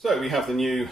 So we have the new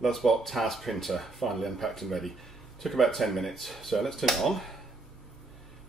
LulzBot TAZ printer finally unpacked and ready. Took about 10 minutes, so let's turn it on.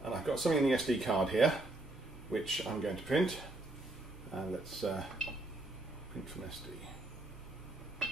And I've got something in the SD card here, which I'm going to print. And let's uh, print from SD. It's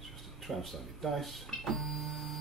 just a 12 sided dice.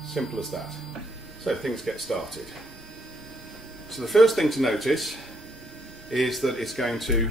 Simple as that. So things get started. So the first thing to notice is that it's going to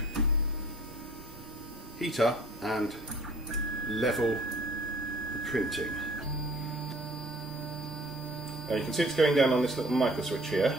heater and level the printing. Now you can see it's going down on this little micro switch here.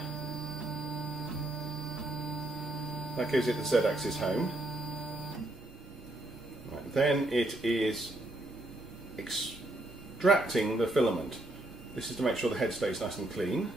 That gives it the Z-axis home. Right, then it is extracting the filament. This is to make sure the head stays nice and clean.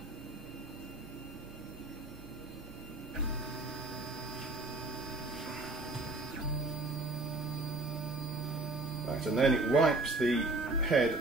And then it wipes the head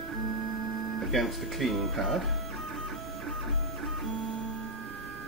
against the cleaning pad.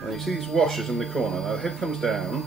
And you see these washers in the corner. Now the head comes down,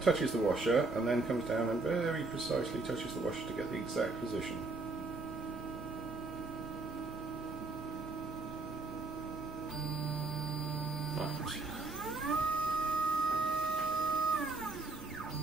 touches the washer, and then comes down and very precisely touches the washer to get the exact position.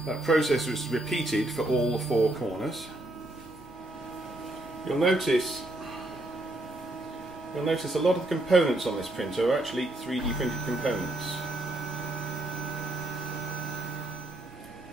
That process was repeated for all the four corners. You'll notice you'll notice a lot of the components on this printer are actually 3D printed components.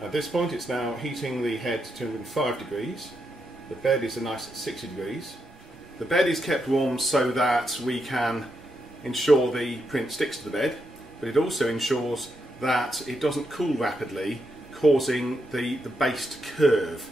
At this point it's now heating the head to 205 degrees. The bed is a nice 60 degrees. The bed is kept warm so that we can ensure the print sticks to the bed, but it also ensures that it doesn't cool rapidly, causing the, the base to curve.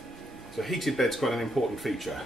So heated bed's quite an important feature.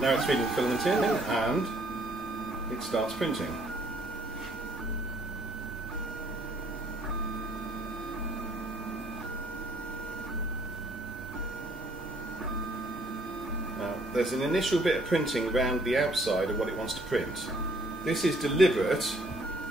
Now it's feeding the filament in and it starts printing. Now there's an initial bit of printing around the outside of what it wants to print. This is deliberate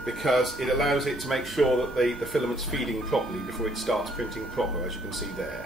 because it allows it to make sure that the, the filament's feeding properly before it starts printing proper, as you can see there.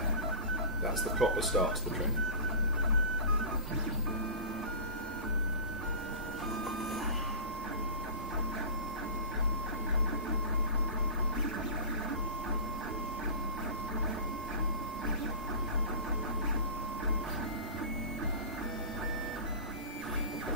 That's the proper start to the print.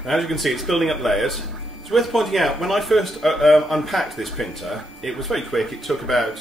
As you can see, it's building up layers. It's worth pointing out, when I first uh, um, unpacked this printer, it was very quick. It took about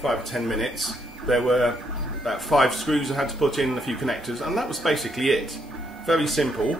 five or ten minutes. There were about five screws I had to put in, a few connectors, and that was basically it. Very simple.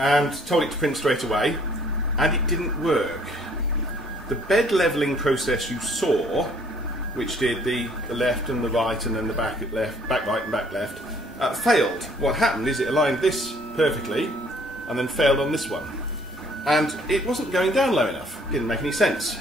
And told it to print straight away, and it didn't work. The bed levelling process you saw, which did the, the left and the right and then the back left, back right and back left, uh, failed. What happened is it aligned this perfectly, and then failed on this one. And it wasn't going down low enough. Didn't make any sense.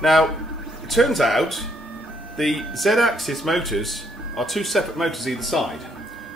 Now, it turns out the Z-axis motors are two separate motors either side.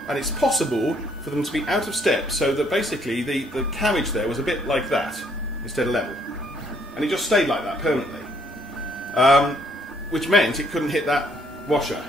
And it's possible for them to be out of step so that basically the, the carriage there was a bit like that instead of level. And it just stayed like that permanently. Um, which meant it couldn't hit that washer.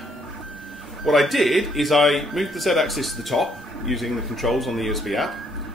What I did is I moved the Z-axis to the top using the controls on the USB app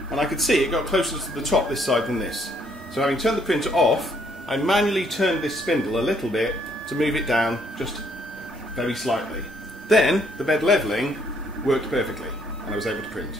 and I could see it got closer to the top this side than this. So having turned the printer off, I manually turned this spindle a little bit to move it down just very slightly. Then the bed levelling worked perfectly and I was able to print.